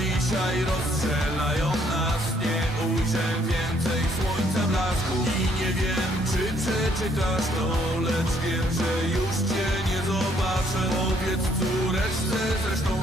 dzisiaj rozstrzelają nas. Nie ujrzę więcej słońca blasku I nie wiem czy przeczytasz to Lecz wiem, że już cię nie zobaczę. Powiedz córeczce, zresztą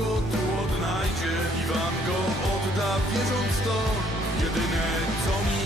go tu odnajdzie I wam go odda wierząc to. Jedyne co mi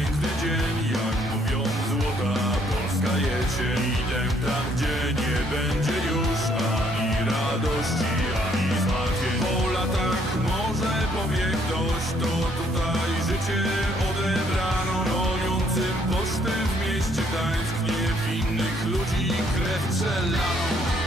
piękny dzień Jak mówią złota polska jesień. Idę tam, gdzie nie będzie już Ani radości, ani zmartwień. Po latach może powie ktoś To tutaj życie odebrano. Broniącym poczty w mieście Gdańsk Niewinnych ludzi krew przelano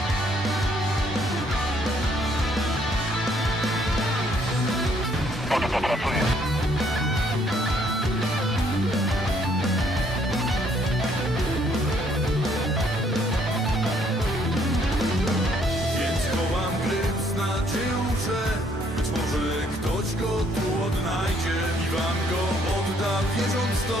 to.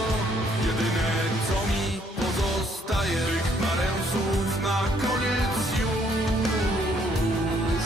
Jedyne co mi pozostaje, tych parę słów na koniec już.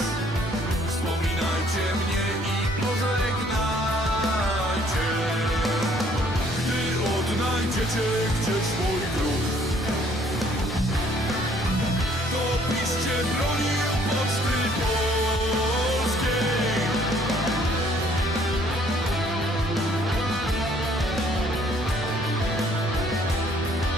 Wspominajcie mnie i pożegnajcie, gdy odnajdziecie gdzieś mój grób to piszcie broni